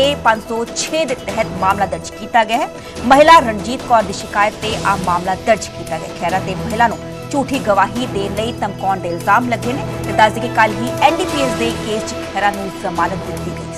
506 ਦੇ ਤਹਿਤ ਮਾਮਲਾ ਦਰਜ ਕੀਤਾ ਗਿਆ ਹੈ। ਮਹਿਲਾ ਰਣਜੀਤ ਕੌਰ ਦੀ ਸ਼ਿਕਾਇਤ ਤੇ ਆ ਮਾਮਲਾ ਦਰਜ ਕੀਤਾ ਗਿਆ। ਖੈਰਾ ਤੇ ਮਹਿਲਾ ਨੂੰ ਝੂਠੀ ਗਵਾਹੀ ਦੇਣ ਲਈ ਧਮਕਾਉਣ ਦੇ ਇਲਜ਼ਾਮ ਲੱਗੇ ਨੇ ਤੇ ਦੱਸ ਦੇ ਕਿ ਕੱਲ ਹੀ ਐਨਡੀਪੀਐਸ ਦੇ ਕੇਸ 'ਚ ਖੈਰਾ ਨੂੰ ਜ਼ਮਾਨਤ ਦਿੱਤੀ ਗਈ।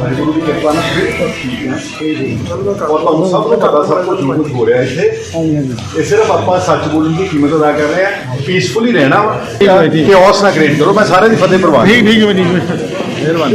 ਵਾਹਿਗੁਰੂ ਦੀ ਕਿਰਪਾ ਨਾਲ ਬਿਲਕੁਲ ਠੀਕ ਹੈ। ਔਰ ਤੁਹਾਨੂੰ ਸਭ ਨੂੰ ਪਤਾ ਸਭ ਕੁਝ ਜੋ ਕੁਝ ਹੋ ਰਿਹਾ ਇੱਥੇ। ਇਹ ਸਿਰਫ ਆਪਾਂ ਸੱਚ ਬੋਲਣ ਦੀ ਕੀਮਤ ਅਦਾ ਕਰ ਰਹੇ ਹਾਂ। ਪੀਸਫੁਲੀ ਰਹਿਣਾ ਵਾ। ਕਿਓਸ ਨਾ ਕ੍ਰੀਏਟ ਕਰੋ। ਮੈਂ ਸਾਰਿਆਂ ਦੀ ਫਤਿਹ ਪ੍ਰਵਾਨ ਠੀਕ ਠੀਕ ਹੈ ਮਿਹਰਬਾਨੀ।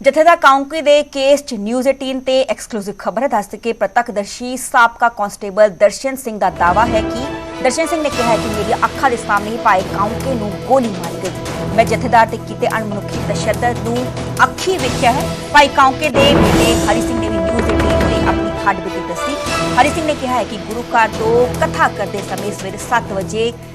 ਜਥੇਦਾਰ ਕਾਉਂਕੀ ਦੇ ਕੇਸ 'ਚ ਨਿਊਜ਼ 18 ਤੇ ਐਕਸਕਲੂਸਿਵ ਖਬਰ ਹੈ ਦੱਸਦੇ ਕਿ ਪ੍ਰਤੱਖਦਰਸ਼ੀ ਸਾਬਕਾ ਕਾਂਸਟੇਬਲ ਦਰਸ਼ਨ ਸਿੰਘ ਦਾ ਦਾਵਾ ਹੈ ਕਿ ਦਰਸ਼ਨ ਸਿੰਘ ਨੇ ਕਿਹਾ ਕਿ ਮੇਰੀਆਂ ਅੱਖਾਂ ਦੇ ਸਾਹਮਣੇ ਹੀ ਭਾਈ ਕਾਉਂਕੇ ਨੂੰ ਗੋਲੀ ਮਾਰੀ ਗਈ। ਮੈਂ ਜਥੇਦਾਰ ਤੇ ਕੀਤੇ ਅਣਮਨੁੱਖੀ ਤਸ਼ੱਦਦ ਨੂੰ ਅੱਖੀ ਵੇਖਿਆ ਹੈ। ਭਾਈ ਕਾਉਂਕੇ ਦੇ ਬੇਟੇ ਹਰੀ ਸਿੰਘ ਨੇ ਵੀ ਨਿਊਜ਼ 18 ਤੇ ਆਪਣੀ ਹੱਡਬੀਤੀ ਦੱਸੀ। ਹਰੀ ਸਿੰਘ ਨੇ ਕਿਹਾ ਹੈ ਕਿ ਗੁਰੂ ਘਰ ਤੋਂ ਕਥਾ ਕਰਦੇ ਸਮੇਂ ਸਵੇਰੇ 7 ਵਜੇ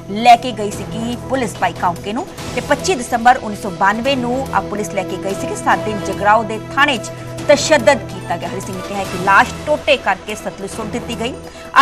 ਲੈ ਕੇ ਗਈ ਸੀ ਕਿ ਪੁਲਿਸ ਭਾਈ ਕਾਉਂਕੇ ਨੂੰ ਤੇ 25 ਦਸੰਬਰ 1992 ਨੂੰ ਆ ਪੁਲਿਸ ਲੈ ਕੇ ਗਈ ਸੀ ਕਿ 7 ਦਿਨ ਜਗਰਾਓ ਦੇ ਥਾਣੇ 'ਚ ਤਸ਼ੱਦਦ ਕੀਤਾ ਗਿਆ। ਹਰੀ ਸਿੰਘ ਨੇ ਕਿਹਾ ਕਿ লাশ ਟੋਟੇ ਕਰਕੇ ਸਤਲੁਜ ਸੁੱਟ ਦਿੱਤੀ ਗਈ।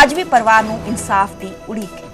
ਅੱਜ ਵੀ ਪਰਿਵਾਰ ਨੂੰ ਇਨਸਾਫ ਦੀ ਉਡੀਕ ਹੈ।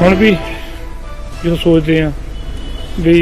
ਹੁਣ ਵੀ ਜਦੋਂ ਸੋਚਦੇ ਆ ਵੀ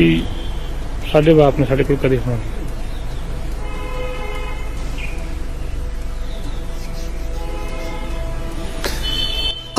ਸਾਡੇ ਬਾਪ ਨੇ ਸਾਡੇ ਕੋਲ ਕਦੇ ਹੋਣਾ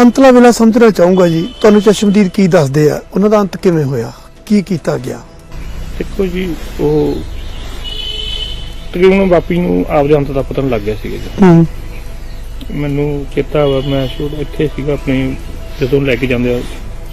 ਅੰਤਲਾ ਵੇਲਾ ਸਮਝਣਾ ਚਾਹੂੰਗਾ ਜੀ। ਤੁਹਾਨੂੰ ਚਸ਼ਮਦੀਦ ਕੀ ਦੱਸਦੇ ਆ? ਉਹਨਾਂ ਦਾ ਅੰਤ ਕਿਵੇਂ ਹੋਇਆ? ਕੀ ਕੀਤਾ ਗਿਆ? ਦੇਖੋ ਜੀ ਉਹ ਤਕਰੀਬਨ ਬਾਪੀ ਨੂੰ ਆਪਦੇ ਅੰਤ ਦਾ ਪਤਾ ਨਹੀਂ ਲੱਗ ਗਿਆ ਸੀਗਾ ਜੀ। ਹੂੰ। ਮੈਨੂੰ ਚੇਤਾ ਵਾ ਮੈਂ ਸ਼ੁਰੂ ਇੱਥੇ ਸੀਗਾ ਆਪਣੇ ਜਦੋਂ ਲੈ ਕੇ ਜਾਂਦੇ ਆ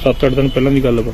7-8 ਦਿਨ ਪਹਿਲਾਂ ਦੀ ਗੱਲ ਵਾ।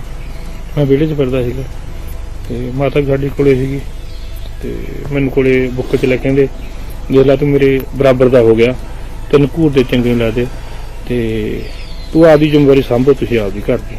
ਮੈਂ ਵਿਹੜੇ 'ਚ ਫਿਰਦਾ ਸੀਗਾ ਤੇ ਮਾਤਾ ਵੀ ਸਾਡੀ ਕੋਲੇ ਸੀਗੀ ਤੇ ਮੈਨੂੰ ਕੋਲੇ ਬੁੱਕ 'ਚ ਲੈ ਕਹਿੰਦੇ ਦੇਖ ਲੈ ਤੂੰ ਮੇਰੇ ਬਰਾਬਰ ਦਾ ਹੋ ਗਿਆ ਤੈਨੂੰ ਘੂਰ ਦੇ ਚੰਗੇ ਲੱਗਦੇ ਤੇ ਤੂੰ ਆਪਦੀ ਜ਼ਿੰਮੇਵਾਰੀ ਸੰਭੋ ਤੁਸੀਂ ਆਪਦੀ ਘਰ ਦੀ।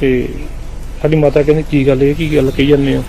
ਤੇ ਸਾਡੀ ਮਾਤਾ ਕਹਿੰਦੀ ਕੀ ਗੱਲ ਇਹ ਕੀ ਗੱਲ ਕਹੀ ਜਾਂਦੇ ਹੋ?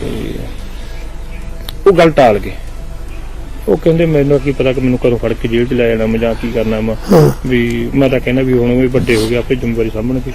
ਤੇ ਉਹ ਗੱਲ ਟਾਲ ਗਏ। ਉਹ ਕਹਿੰਦੇ ਮੈਨੂੰ ਕੀ ਪਤਾ ਕਿ ਮੈਨੂੰ ਕਦੋਂ ਫੜ ਕੇ ਜੇਲ੍ਹ ਚ ਲੈ ਜਾਣਾ ਮੈਂ ਜਾਂ ਕੀ ਕਰਨਾ ਮੈਂ ਵੀ ਮੈਂ ਤਾਂ ਕਹਿੰਦਾ ਵੀ ਹੁਣ ਵੀ ਵੱਡੇ ਹੋ ਗਏ ਆਪੇ ਜ਼ਿੰਮੇਵਾਰੀ ਸਾਂਭਣਗੇ।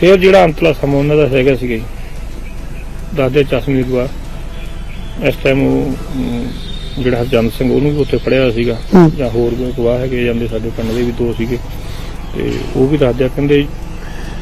ਫਿਰ ਜਿਹੜਾ ਅੰਤਲਾ ਸਮਾਂ ਉਹਨਾਂ ਦਾ ਹੈਗਾ ਸੀਗਾ ਜੀ ਦਾਦੇ ਚਸ਼ਮੀ ਗਵਾ ਇਸ ਟਾਈਮ ਉਹ ਜਿਹੜਾ ਹਰਜੰਦ ਸਿੰਘ ਉਹਨੂੰ ਵੀ ਉੱਥੇ ਫੜਿਆ ਹੋਇਆ ਸੀਗਾ। ਜਾਂ ਹੋਰ ਕੋਈ ਗਵਾਹ ਹੈਗੇ ਜਾਂਦੇ ਸਾਡੇ ਪਿੰਡ ਦੇ ਵੀ ਦੋ ਸੀਗੇ। ਤੇ ਉਹ ਵੀ ਦੱਸਦੇ ਕਹਿੰਦੇ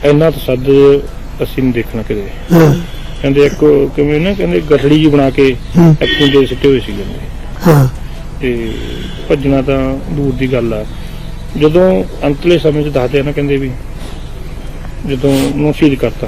ਇੰਨਾ ਤਸੱਦ ਅਸੀਂ ਨਹੀਂ ਦੇਖਣਾ ਕਿਤੇ। ਹਾਂ। ਕਹਿੰਦੇ ਇੱਕ ਕਿਵੇਂ ਨਾ ਕਹਿੰਦੇ ਗਠੜੀ ਜੀ ਬਣਾ ਕੇ। ਇੱਕ ਕੁੰਡੇ ਸਿੱਟੇ ਹੋਏ ਸੀ ਕਹਿੰਦੇ ਹਾਂ। ਤੇ ਭੱਜਣਾ ਤਾਂ ਦੂਰ ਦੀ ਗੱਲ ਆ। ਜਦੋਂ ਅੰਤਲੇ ਸਮੇਂ 'ਚ ਦੱਸਦੇ ਆ ਨਾ ਕਹਿੰਦੇ ਵੀ ਜਦੋਂ ਨੂੰ ਸ਼ਹੀਦ ਕਰਤਾ।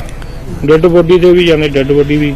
ਡੈੱਡ ਬੋਡੀ ਦੇ ਵੀ ਜਾਂਦੇ ਡੈੱਡ ਬੋਡੀ ਵੀ।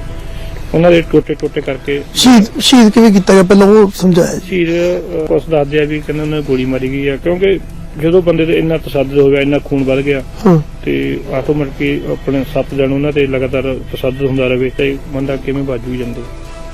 ਉਹਨਾਂ ਦੇ ਟੋਟੇ ਟੋਟੇ ਕਰਕੇ ਸ਼ਹੀਦ ਸ਼ਹੀਦ ਕਿਵੇਂ ਕੀਤਾ ਗਿਆ? ਪਹਿਲਾਂ ਉਹ ਸਮਝਾਇਆ ਸ਼ਹੀਦ ਉਸ ਦੱਸਦੇ ਆ ਵੀ ਕਹਿੰਦੇ ਉਹਨਾਂ ਨੇ ਗੋਲੀ ਮਾਰੀ ਗਈ ਆ। ਕਿਉਂਕਿ ਜਦੋਂ ਬੰਦੇ ਦੇ ਇੰਨਾ ਤਸੱਦਦ ਹੋ ਗਿਆ ਇੰਨਾ ਖੂਨ ਵੱਧ ਗਿਆ ਹਾਂ। ਤੇ ਆਟੋਮੈਟਿਕ ਆਪਣੇ ਸੱਤ ਦਿਨ ਉਹਨਾਂ ਤੇ ਲਗਾਤਾਰ ਤਸੱਦਦ ਹੁੰਦਾ ਰਹੇ ਤੇ ਬੰਦਾ ਕਿਵੇਂ ਬਾਜੂ ਜਾਂਦੇ।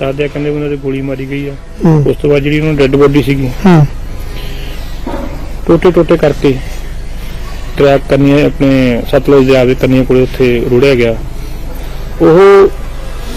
ਦੱਸਦੇ ਆ ਕਹਿੰਦੇ ਉਹਨਾਂ ਦੇ ਗੋਲੀ ਮਾਰੀ ਗਈ ਆ। ਹੂੰ। ਉਸ ਤੋਂ ਬਾਅਦ ਜਿਹੜੀ ਉਹਨਾਂ ਡੈੱਡ ਬੋਡੀ ਸੀਗੀ। ਹੂੰ। ਟੋਟੇ ਟੋਟੇ ਕਰਕੇ ਟਰੈਕ ਕਰਨੀਆਂ ਆਪਣੇ ਸਤਲੁਜ ਦੇ ਆਵੇ ਕਰਨੀਆਂ ਕੋਲੇ ਉੱਥੇ ਰੁੜਿਆ ਗਿਆ। ਉਹ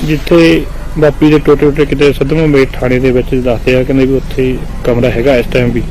ਜਿੱਥੇ ਬਾਪੀ ਦੇ ਟੋਟੇ ਟੋਟੇ ਕਿਤੇ ਸਦਮਾ ਮੇਟ ਥਾਣੇ ਦੇ ਵਿੱਚ ਦੱਸਦੇ ਆ ਕਹਿੰਦੇ ਵੀ ਉੱਥੇ ਕਮਰਾ ਹੈਗਾ ਇਸ ਟਾਈਮ ਵੀ।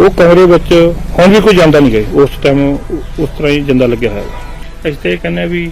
ਉਹ ਕਮਰੇ ਵਿੱਚ ਹੁਣ ਵੀ ਕੋਈ ਜਾਂਦਾ ਨਹੀਂ ਗਏ ਉਸ ਟਾਈਮ ਉਸ ਤਰ੍ਹਾਂ ਹੀ ਜਿੰਦਾ ਲੱਗਿਆ ਹੋਇਆ ਹੈ ਅਸੀਂ ਤੇ ਇਹ ਕਹਿੰਦੇ ਆ ਵੀ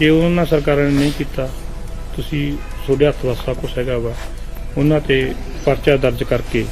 ਜੇ ਉਹਨਾਂ ਸਰਕਾਰਾਂ ਨੇ ਨਹੀਂ ਕੀਤਾ ਤੁਸੀਂ ਤੁਹਾਡੇ ਹੱਥ ਵਸਾ ਕੁਛ ਹੈਗਾ ਵਾ। ਉਹਨਾਂ ਤੇ ਪਰਚਾ ਦਰਜ ਕਰਕੇ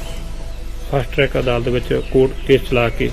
ਫਾਸਟ ਟਰੈਕ ਅਦਾਲਤ ਵਿੱਚ ਕੋਰਟ ਕੇਸ ਚਲਾ ਕੇ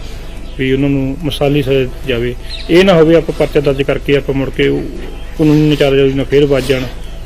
ਵੀ ਉਹਨਾਂ ਨੂੰ ਮਸਾਲੀ ਸਜ਼ਾ ਦਿੱਤੀ ਜਾਵੇ। ਇਹ ਨਾ ਹੋਵੇ ਆਪਾਂ ਪਰਚਾ ਦਰਜ ਕਰਕੇ ਆਪਾਂ ਮੁੜ ਕੇ ਕਾਨੂੰਨੀ ਨਿਚਾਰਜ ਨਾਲ ਫੇਰ ਵੱਜ ਜਾਣ।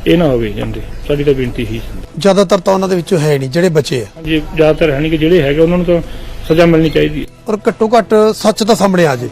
ਇਹ ਨਾ ਹੋਵੇ ਜਾਂਦੇ। ਸਾਡੀ ਤਾਂ ਬੇਨਤੀ ਹੀ। ਜ਼ਿਆਦਾਤਰ ਤਾਂ ਉਹਨਾਂ ਦੇ ਵਿੱਚੋਂ ਹੈ ਨਹੀਂ ਜਿਹੜੇ ਬਚੇ ਆ। ਜੇ ਜ਼ਿਆਦਾਤਰ ਹੈ ਨਹੀਂ ਕਿ ਜਿਹੜੇ ਹੈਗੇ ਉਹਨਾਂ ਨੂੰ ਤਾਂ ਸਜ਼ਾ ਮਿਲਣੀ ਚਾਹੀਦੀ ਹੈ। ਔਰ ਘੱਟੋ ਘੱਟ ਸੱਚ ਤਾਂ ਸਾਹਮਣੇ ਆ ਜੇ।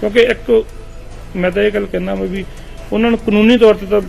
ਕਿਉਂਕਿ ਇੱਕ ਮੈਂ ਤਾਂ ਇਹ ਗੱਲ ਕਹਿਣਾ ਮੈਂ ਵੀ ਉਹਨਾਂ ਨੂੰ ਕਾਨੂੰਨੀ ਤੌਰ ਤੇ ਤਾਂ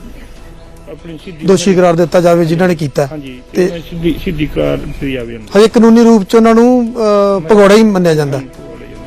ਆਪਣੀ ਸਿੱਧੀ ਦੋਸ਼ੀ ਕਰਾਰ ਦਿੱਤਾ ਜਾਵੇ ਜਿਨ੍ਹਾਂ ਨੇ ਕੀਤਾ। ਹਾਂਜੀ ਤੇ- ਤੇ ਸਿੱਧੀ ਸਿੱਧੀ ਕਰਾਰ ਦਿੱਤੀ ਜਾਵੇ ਉਹਨਾਂ ਹਜੇ ਕਾਨੂੰਨੀ ਰੂਪ ਚ ਉਹਨਾਂ ਨੂੰ ਅਹ, ਭਗੌੜਾ ਹੀ ਮੰਨਿਆ ਜਾਂਦਾ।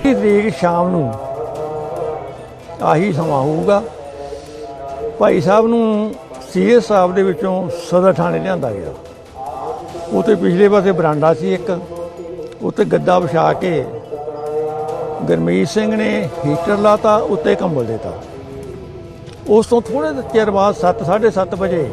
ਵੀਹ ਤਰੀਕ ਸ਼ਾਮ ਨੂੰ ਆਹੀ ਸਮਾਂ ਹੋਊਗਾ। ਭਾਈ ਸਾਹਿਬ ਨੂੰ ਸੀਐਸ ਸਾਹਿਬ ਦੇ ਵਿੱਚੋਂ ਸਦਰ ਥਾਣੇ ਲਿਆਂਦਾ ਗਿਆ। ਉਤੇ ਪਿਛਲੇ ਪਾਸੇ ਬਰਾਂਡਾ ਸੀ ਇੱਕ। ਉੱਤੇ ਗੱਦਾ ਵਿਛਾ ਕੇ ਗਰਮੀਤ ਸਿੰਘ ਨੇ ਹੀਟਰ ਲਾਤਾ ਉੱਤੇ ਕੰਬਲ ਦਿੱਤਾ। ਉਸ ਤੋਂ ਥੋੜੇ ਚਿਰ ਬਾਅਦ 7 7:30 ਵਜੇ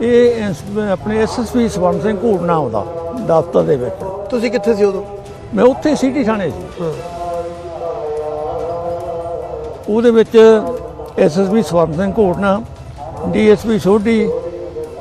ਇਹ ਆਪਣੇ ਐਸਐਸਪੀ ਸਵਰਨ ਸਿੰਘ ਘੂੜਨਾ ਆਉਂਦਾ ਦਫ਼ਤਰ ਦੇ ਵਿੱਚ। ਤੁਸੀਂ ਕਿੱਥੇ ਸੀ ਉਦੋਂ? ਮੈਂ ਉੱਥੇ ਸਿਟੀ ਥਾਣੇ ਸੀ। ਉਹਦੇ ਵਿੱਚ SSP Swaran Singh Ghotna DSP Sodhi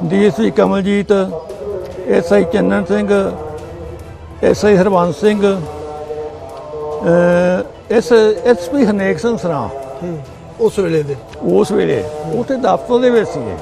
DSP Kamaljit SI Channan Singh SI Harvans Singh S SP Harnek Singh Sra ਉਸ ਵੇਲੇ ਦੇ। ਉਸ ਵੇਲੇ ਉੱਥੇ ਦਫ਼ਤਰ ਦੇ ਵਿੱਚ ਸੀਗੇ।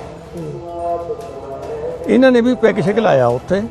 ਇਹਨਾਂ ਨੇ ਵੀ ਪੈਕ ਸ਼ਿਕ ਲਾਇਆ ਉੱਥੇ।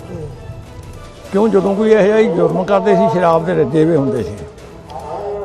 ਕਿਉਂ? ਜਦੋਂ ਕੋਈ ਇਹੋ ਜਿਹਾ ਜੁਰਮ ਕਰਦੇ ਸੀ ਸ਼ਰਾਬ ਦੇ ਰੱਜੇ ਵੇ ਹੁੰਦੇ ਸੀ।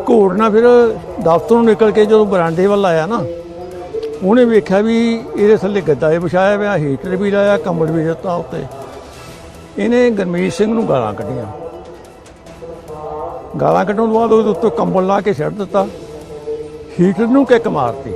ਘੋੜਨਾ ਫਿਰ ਦਫ਼ਤਰੋਂ ਨਿਕਲ ਕੇ ਜਦੋਂ ਬਰਾਂਡੇ ਵੱਲ ਆਇਆ ਨਾ ਉਹਨੇ ਵੇਖਿਆ ਵੀ ਇਹਦੇ ਥੱਲੇ ਗੱਦਾ ਇਹ ਵਿਛਾਇਆ ਹੋਇਆ ਹੀਟਰ ਵੀ ਲਾਇਆ ਕੰਬਲ ਵੀ ਦਿੱਤਾ ਉੱਤੇ। ਇਹਨੇ ਗਰਮੀਤ ਸਿੰਘ ਨੂੰ ਗਾਲਾਂ ਕੱਢੀਆਂ। ਗਾਲਾਂ ਕੱਢਣ ਤੋਂ ਬਾਅਦ ਉਹਦੇ ਉੱਤੇ ਕੰਬਲ ਲਾ ਕੇ ਛੱਡ ਦਿੱਤਾ। ਹੀਟਰ ਨੂੰ ਕਿੱਕ ਮਾਰਤੀ।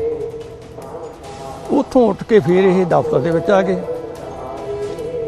ਉੱਥੋਂ ਉੱਠ ਕੇ ਫਿਰ ਇਹ ਦਫ਼ਤਰ ਦੇ ਵਿੱਚ ਆ ਗਏ।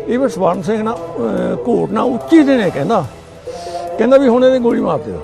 ਇਹ ਵੀ ਸਵਰਨ ਸਿੰਘ ਨਾ ਘੋਟ ਨਾ ਉੱਚੀ ਦੇ ਨੇ ਕਹਿੰਦਾ। ਕਹਿੰਦਾ ਵੀ ਹੁਣ ਇਹਦੇ ਗੋਲੀ ਮਾਰ ਦਿਓ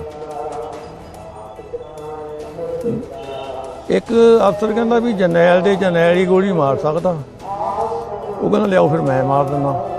ਇੱਕ ਅਫਸਰ ਕਹਿੰਦਾ ਵੀ ਜਰਨੈਲ ਦੇ ਜਰਨੈਲ ਹੀ ਗੋਲੀ ਮਾਰ ਸਕਦਾ। ਉਹ ਕਹਿੰਦਾ, ਲਿਆਓ ਫਿਰ ਮੈਂ ਮਾਰ ਦਿੰਦਾ।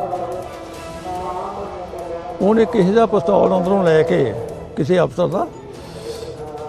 ਉਹਨੇ ਕਿਸੇ ਦਾ ਪਿਸਤੌਲ ਅੰਦਰੋਂ ਲੈ ਕੇ ਕਿਸੇ ਅਫਸਰ ਦਾ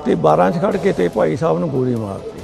ਤੇ 12 ਚ ਖੜ ਕੇ ਤੇ ਭਾਈ ਸਾਹਿਬ ਨੂੰ ਗੋਲੀ ਮਾਰਤੀ।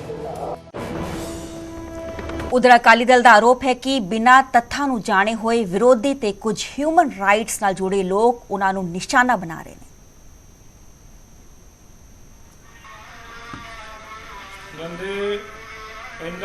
ਉਧਰ ਅਕਾਲੀ ਦਲ ਦਾ ਆਰੋਪ ਹੈ ਕਿ ਬਿਨਾਂ ਤੱਥਾਂ ਨੂੰ ਜਾਣੇ ਹੋਏ ਵਿਰੋਧੀ ਤੇ ਕੁਝ ਹਿਊਮਨ ਰਾਈਟਸ ਨਾਲ ਜੁੜੇ ਲੋਕ ਉਹਨਾਂ ਨੂੰ ਨਿਸ਼ਾਨਾ ਬਣਾ ਰਹੇ ਨੇ।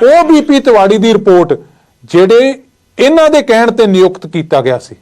ਉਹ ਬੀਪੀ ਤਿਵਾੜੀ ਦੀ ਰਿਪੋਰਟ ਜਿਹੜੇ ਇਹਨਾਂ ਦੇ ਕਹਿਣ ਤੇ ਨਿਯੁਕਤ ਕੀਤਾ ਗਿਆ ਸੀ।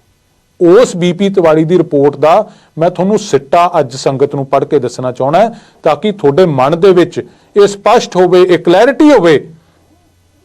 ਉਸ ਬੀਪੀ ਤਿਵਾੜੀ ਦੀ ਰਿਪੋਰਟ ਦਾ ਮੈਂ ਤੁਹਾਨੂੰ ਸਿੱਟਾ ਅੱਜ ਸੰਗਤ ਨੂੰ ਪੜ੍ਹ ਕੇ ਦੱਸਣਾ ਚਾਹਣਾ ਤਾਂ ਕਿ ਤੁਹਾਡੇ ਮਨ ਦੇ ਵਿੱਚ ਇਹ ਸਪਸ਼ਟ ਹੋਵੇ, ਇਹ ਕਲੈਰਿਟੀ ਹੋਵੇ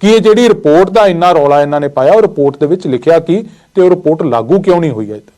ਕਿ ਇਹ ਜਿਹੜੀ ਰਿਪੋਰਟ ਦਾ ਇੰਨਾ ਰੌਲਾ ਇਹਨਾਂ ਨੇ ਪਾਇਆ, ਉਹ ਰਿਪੋਰਟ ਦੇ ਵਿੱਚ ਲਿਖਿਆ ਕੀ ਤੇ ਉਹ ਰਿਪੋਰਟ ਲਾਗੂ ਕਿਉਂ ਨਹੀਂ ਹੋਈ ਅਜੇ ਤੱਕ।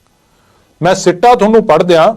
ਮੈਂ ਸਿੱਟਾ ਤੁਹਾਨੂੰ ਪੜ੍ਹ ਦਿਆਂ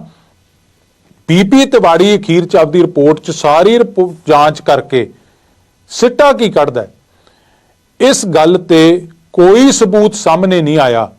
ਬੀਪੀ ਤਿਵਾੜੀ ਅਖੀਰ ਚ ਆਪਦੀ ਰਿਪੋਰਟ ਚ ਸਾਰੀ ਰਿਪੋ- ਜਾਂਚ ਕਰਕੇ ਸਿੱਟਾ ਕੀ ਕੱਢਦਾ ਇਸ ਗੱਲ ਤੇ ਕੋਈ ਸਬੂਤ ਸਾਹਮਣੇ ਨਹੀਂ ਆਇਆ।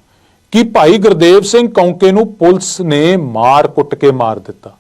ਕਿ ਭਾਈ ਗੁਰਦੇਵ ਸਿੰਘ ਕੌਂਕੇ ਨੂੰ ਪੁਲਿਸ ਨੇ ਮਾਰ ਕੁੱਟ ਕੇ ਮਾਰ ਦਿੱਤਾ।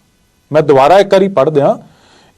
ਮੈਂ ਦੁਬਾਰਾ ਇੱਕ ਵਾਰੀ ਪੜ੍ਹ ਦਿਆਂ।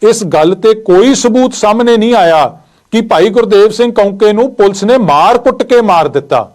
ਇਸ ਗੱਲ ਤੇ ਕੋਈ ਸਬੂਤ ਸਾਹਮਣੇ ਨਹੀਂ ਆਇਆ ਕਿ ਭਾਈ ਗੁਰਦੇਵ ਸਿੰਘ ਕੌਂਕੇ ਨੂੰ ਪੁਲਿਸ ਨੇ ਮਾਰ ਕੁੱਟ ਕੇ ਮਾਰ ਦਿੱਤਾ।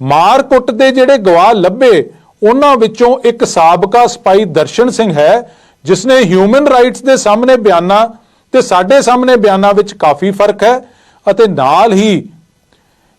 ਮਾਰ ਕੁੱਟ ਦੇ ਜਿਹੜੇ ਗਵਾਹ ਲੱਭੇ, ਉਹਨਾਂ ਵਿੱਚੋਂ ਇੱਕ ਸਾਬਕਾ ਸਿਪਾਹੀ ਦਰਸ਼ਨ ਸਿੰਘ ਹੈ ਜਿਸ ਨੇ ਹਿਊਮਨ ਰਾਈਟਸ ਦੇ ਸਾਹਮਣੇ ਬਿਆਨਾਂ ਤੇ ਸਾਡੇ ਸਾਹਮਣੇ ਬਿਆਨਾਂ ਵਿੱਚ ਕਾਫੀ ਫ਼ਰਕ ਹੈ ਅਤੇ ਨਾਲ ਹੀ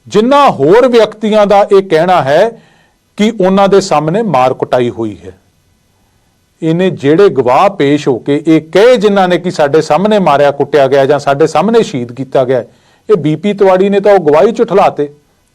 ਜਿਨ੍ਹਾਂ ਹੋਰ ਵਿਅਕਤੀਆਂ ਦਾ ਇਹ ਕਹਿਣਾ ਹੈ ਕਿ ਉਹਨਾਂ ਦੇ ਸਾਹਮਣੇ ਮਾਰ ਕੁਟਾਈ ਹੋਈ ਹੈ। ਇਹਨੇ ਜਿਹੜੇ ਗਵਾਹ ਪੇਸ਼ ਹੋ ਕੇ ਇਹ ਕਹੇ ਜਿਨ੍ਹਾਂ ਨੇ ਕਿ ਸਾਡੇ ਸਾਹਮਣੇ ਮਾਰਿਆ ਕੁੱਟਿਆ ਗਿਆ ਜਾਂ ਸਾਡੇ ਸਾਹਮਣੇ ਸ਼ਹੀਦ ਕੀਤਾ ਗਿਆ, ਇਹ ਬੀਪੀ ਤਵਾੜੀ ਨੇ ਤਾਂ ਉਹ ਗਵਾਹੀ ਚ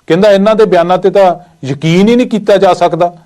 ਕਹਿੰਦਾ ਇਹਨਾਂ ਦੇ ਬਿਆਨਾਂ ਤੇ ਤਾਂ ਯਕੀਨ ਹੀ ਨਹੀਂ ਕੀਤਾ ਜਾ ਸਕਦਾ।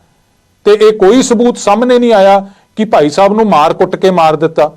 ਤੇ ਇਹ ਕੋਈ ਸਬੂਤ ਸਾਹਮਣੇ ਨਹੀਂ ਆਇਆ ਕਿ ਭਾਈ ਸਾਹਿਬ ਨੂੰ ਮਾਰ ਕੁੱਟ ਕੇ ਮਾਰ ਦਿੱਤਾ।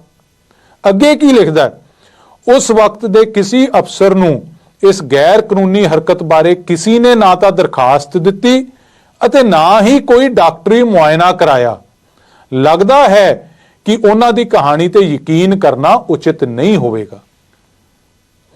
ਅੱਗੇ ਕੀ ਲਿਖਦਾ ਉਸ ਵਕਤ ਦੇ ਕਿਸੇ ਅਫਸਰ ਨੂੰ ਇਸ ਗੈਰ ਕਾਨੂੰਨੀ ਹਰਕਤ ਬਾਰੇ ਕਿਸੇ ਨੇ ਨਾ ਤਾਂ ਦਰਖਾਸਤ ਦਿੱਤੀ ਅਤੇ ਨਾ ਹੀ ਕੋਈ ਡਾਕਟਰੀ ਮੁਆਇਨਾ ਕਰਾਇਆ। ਲੱਗਦਾ ਹੈ ਕਿ ਉਹਨਾਂ ਦੀ ਕਹਾਣੀ ਤੇ ਯਕੀਨ ਕਰਨਾ ਉਚਿਤ ਨਹੀਂ ਹੋਵੇਗਾ।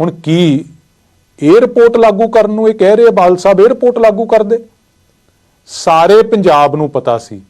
ਹੁਣ ਕੀ ਇਹ ਲਾਗੂ ਕਰਨ ਨੂੰ ਇਹ ਕਹਿ ਰਹੇ ਬਾਲ ਸਾਹਿਬ ਇਹ ਲਾਗੂ ਕਰ ਦੇ ਸਾਰੇ ਪੰਜਾਬ ਨੂੰ ਪਤਾ ਸੀ।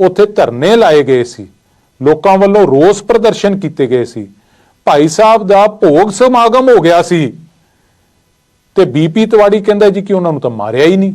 ਉੱਥੇ ਧਰਨੇ ਲਾਏ ਗਏ ਸੀ। ਲੋਕਾਂ ਵੱਲੋਂ ਰੋਸ ਪ੍ਰਦਰਸ਼ਨ ਕੀਤੇ ਗਏ ਸੀ। ਭਾਈ ਸਾਹਿਬ ਦਾ ਭੋਗ ਸਮਾਗਮ ਹੋ ਗਿਆ ਸੀ। ਤੇ ਬੀਪੀ ਤਿਵਾੜੀ ਕਹਿੰਦਾ ਜੀ ਕਿ ਉਹਨਾਂ ਨੂੰ ਤਾਂ ਮਾਰਿਆ ਹੀ ਨਹੀਂ।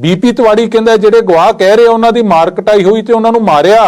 ਬੀਪੀ ਤਿਵਾੜੀ ਕਹਿੰਦਾ ਜਿਹੜੇ ਗਵਾਹ ਕਹਿ ਰਹੇ ਉਹਨਾਂ ਦੀ ਮਾਰ ਕਟਾਈ ਹੋਈ ਤੇ ਉਹਨਾਂ ਨੂੰ ਮਾਰਿਆ।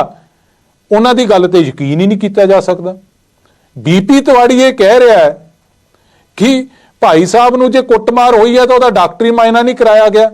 ਉਹਨਾਂ ਦੀ ਗੱਲ ਤੇ ਯਕੀਨ ਹੀ ਨਹੀਂ ਕੀਤਾ ਜਾ ਸਕਦਾ। ਬੀਪੀ ਤਿਵਾੜੀ ਇਹ ਕਹਿ ਰਿਹਾ ਹੈ ਕਿ ਭਾਈ ਸਾਹਿਬ ਨੂੰ ਜੇ ਕੁੱਟਮਾਰ ਹੋਈ ਹੈ ਤਾਂ ਉਹਦਾ ਡਾਕਟਰੀ ਮਾਇਨਾ ਨਹੀਂ ਕਰਾਇਆ ਗਿਆ।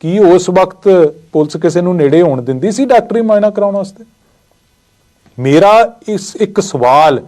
ਕੀ ਉਸ ਵਕਤ ਪੁਲਿਸ ਕਿਸੇ ਨੂੰ ਨੇੜੇ ਹੋਣ ਦਿੰਦੀ ਸੀ ਡਾਕਟਰੀ ਮਾਇਨਾ ਕਰਾਉਣ ਵਾਸਤੇ? ਮੇਰਾ ਇਸ ਇੱਕ ਸਵਾਲ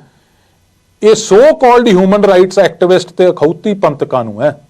ਇਹ so called human rights activist ਤੇ ਅਖੌਤੀ ਪੰਥਕਾਂ ਨੂੰ ਹੈ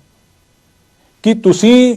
ਕਿ ਤੁਸੀਂ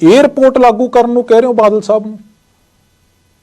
ਇਹ ਰਿਪੋਰਟ ਲਾਗੂ ਕਰਨ ਨੂੰ ਕਹਿ ਰਹੇ ਹੋ ਬਾਦਲ ਸਾਹਿਬ ਨੂੰ।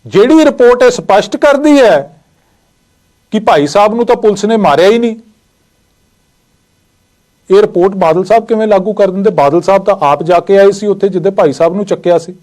ਜਿਹੜੀ ਰਿਪੋਰਟ ਇਹ ਸਪਸ਼ਟ ਕਰਦੀ ਹੈ ਕਿ ਭਾਈ ਸਾਹਿਬ ਨੂੰ ਤਾਂ ਪੁਲਿਸ ਨੇ ਮਾਰਿਆ ਹੀ ਨਹੀਂ। ਇਹ ਰਿਪੋਰਟ ਬਾਦਲ ਸਾਹਿਬ ਕਿਵੇਂ ਲਾਗੂ ਕਰ ਦਿੰਦੇ? ਬਾਦਲ ਸਾਹਿਬ ਤਾਂ ਆਪ ਜਾ ਕੇ ਆਏ ਸੀ ਉੱਥੇ ਜਿੱਦੇ ਭਾਈ ਸਾਹਿਬ ਨੂੰ ਚੱਕਿਆ ਸੀ।